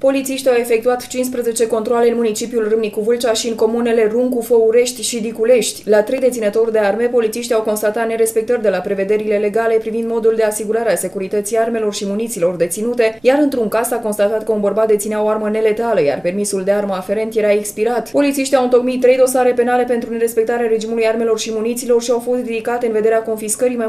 Polițiștii au efectuat 15 controle în municipiul Râmnicu Vâlcea și în comunele Runcu, Făurești și Diculești. La trei deținători de arme, polițiștii au constatat nerespectări de la prevederile legale privind modul de asigurare a securității armelor și muniților deținute, iar într-un caz s-a constatat că un bărbat deținea o armă neletală, iar permisul de armă aferent era expirat. Polițiștii au întocmit trei dosare penale pentru nerespectarea regimului armelor și muniților și au fost ridicate în vederea confiscării mai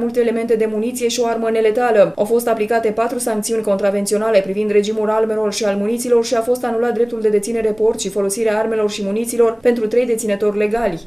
multe elemente de muniție și o armă neletală. Au fost aplicate patru sancțiuni contravenționale privind regimul armelor și al muniților muniților și a fost anulat dreptul de deținere port și folosirea armelor și muniților pentru trei deținători legali.